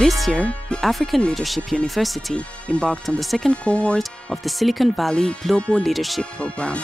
This year, the African Leadership University embarked on the second cohort of the Silicon Valley Global Leadership Program.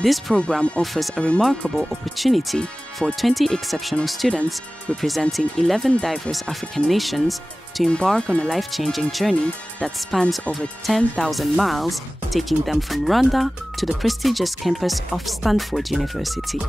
This program offers a remarkable opportunity for 20 exceptional students representing 11 diverse African nations to embark on a life changing journey that spans over 10,000 miles, taking them from Rwanda to the prestigious campus of Stanford University.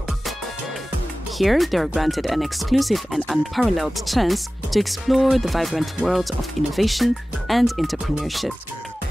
Here, they are granted an exclusive and unparalleled chance to explore the vibrant world of innovation and entrepreneurship.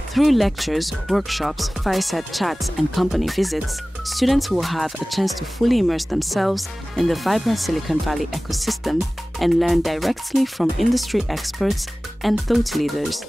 Through lectures, workshops, fireside chats, and company visits, students will have a chance to fully immerse themselves in the vibrant Silicon Valley ecosystem and learn directly from industry experts and thought leaders.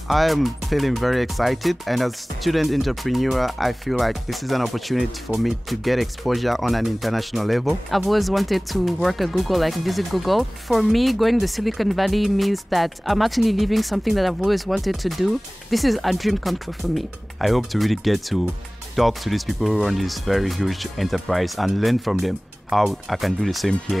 I am feeling very excited, and as a student entrepreneur, I feel like this is an opportunity for me to get exposure on an international level. I've always wanted to work at Google, like visit Google. For me, going to Silicon Valley means that I'm actually living something that I've always wanted to do. This is a dream come true for me. I hope to really get to talk to these people who run this very huge enterprise and learn from them how I can do the same here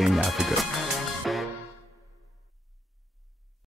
in Africa.